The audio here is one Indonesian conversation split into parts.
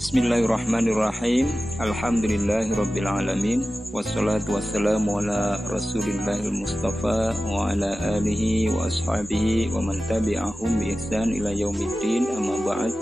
Bismillahirrahmanirrahim. Alhamdulillahirrabbilalamin Wassalatu wassalamu ala rasulillahil mustafa Wa ala alihi wa ashabihi Wa man tabi'ahum bi ihsan ila yaumiddin. Amma ba'd.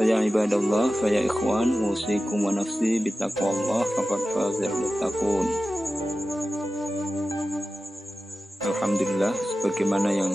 Faya ibadallah, faya ikhwan Musikum wa nafsi bitaqwallah Fakat fazil muttaqun Alhamdulillah Sebagaimana yang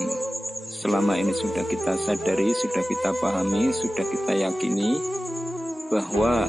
selama ini sudah kita sadari, sudah kita pahami, sudah kita yakini bahwa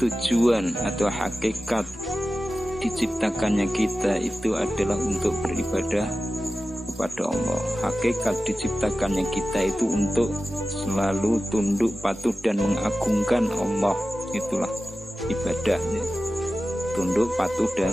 tujuan atau hakikat diciptakannya kita itu adalah untuk beribadah kepada Allah. Hakikat diciptakannya kita itu untuk selalu tunduk patuh dan mengagungkan Allah. Itulah ibadahnya. Tunduk patuh dan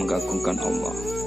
mengagungkan Allah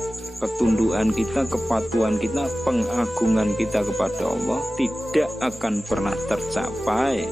ketundukan kita, kepatuhan kita, pengagungan kita kepada Allah tidak akan pernah tercapai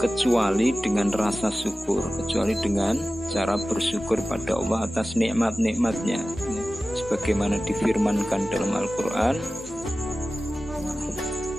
kecuali dengan rasa syukur, kecuali dengan cara bersyukur pada Allah atas nikmat-nikmatnya. Sebagaimana difirmankan dalam Al-Quran,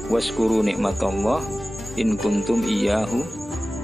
Waskuru nikmat Allah in kuntum iyahu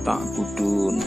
ta'budun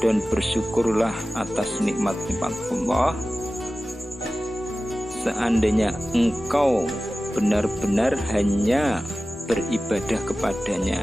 dan bersyukurlah atas nikmat-nikmat Allah seandainya engkau benar-benar hanya beribadah kepadanya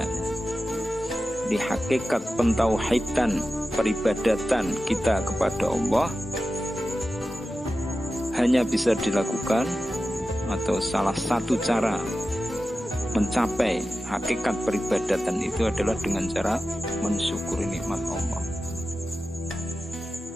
di hakikat pentauhidan peribadatan kita kepada Allah hanya bisa dilakukan atau salah satu cara mencapai hakikat peribadatan itu adalah dengan cara mensyukuri nikmat Allah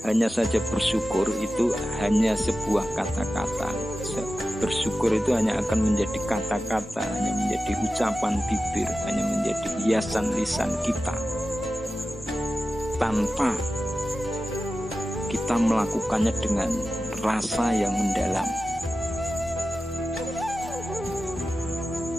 hanya saja bersyukur itu hanya sebuah kata-kata. Bersyukur itu hanya akan menjadi kata-kata hanya menjadi ucapan bibir hanya menjadi hiasan lisan kita. Tanpa kita melakukannya dengan rasa yang mendalam.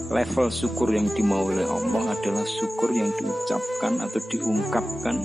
Level syukur yang dimau oleh Allah adalah syukur yang diucapkan atau diungkapkan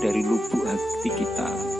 dari lubuk hati kita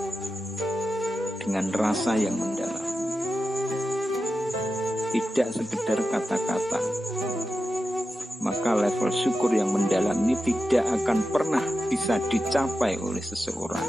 dengan rasa yang mendalam. Tidak sekedar kata-kata. Maka level syukur yang mendalam ini tidak akan pernah bisa dicapai oleh seseorang.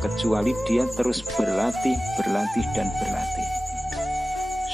Kecuali dia terus berlatih, berlatih, dan berlatih.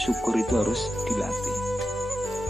Syukur itu harus dilatih.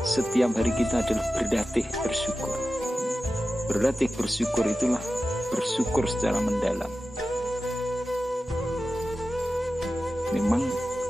Setiap hari kita adalah berlatih bersyukur. Berlatih bersyukur itulah bersyukur secara mendalam. Memang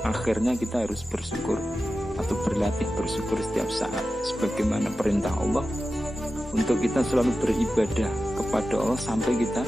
akhirnya kita harus bersyukur atau berlatih bersyukur setiap saat sebagaimana perintah Allah untuk kita selalu beribadah kepada Allah sampai kita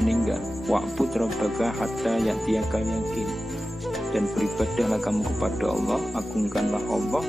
meninggal. Wa'bud rabbaka hatta ya'tiyaka yakin. Dan beribadahlah kamu kepada Allah, agungkanlah Allah,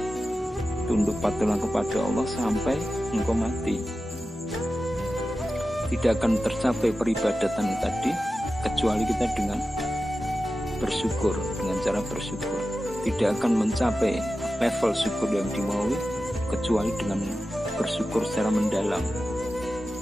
tunduk patuhlah kepada Allah sampai engkau mati tidak akan tercapai peribadatan tadi kecuali kita dengan bersyukur dengan cara bersyukur. Tidak akan mencapai level syukur yang dimaui kecuali dengan bersyukur secara mendalam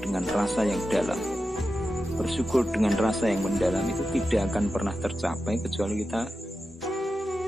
dengan rasa yang dalam. Bersyukur dengan rasa yang mendalam itu tidak akan pernah tercapai kecuali kita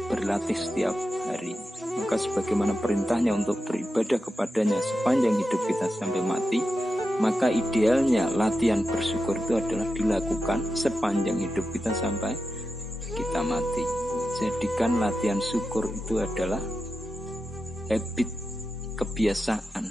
berlatih setiap hari. Maka sebagaimana perintahnya untuk beribadah kepadanya sepanjang hidup kita sampai mati maka idealnya latihan bersyukur itu adalah dilakukan sepanjang hidup kita sampai kita mati. Jadikan latihan syukur itu adalah habit kebiasaan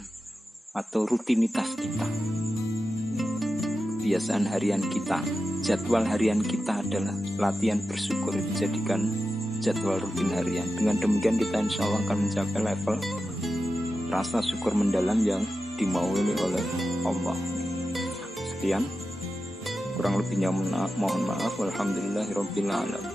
atau rutinitas kita. Kebiasaan harian kita, jadwal harian kita adalah latihan bersyukur itu jadikan jadwal rutin harian. Dengan demikian kita insya Allah akan mencapai level rasa syukur mendalam yang dimaui oleh Allah. Sekian kurang lebihnya mohon maaf. Alhamdulillahirabbil alamin.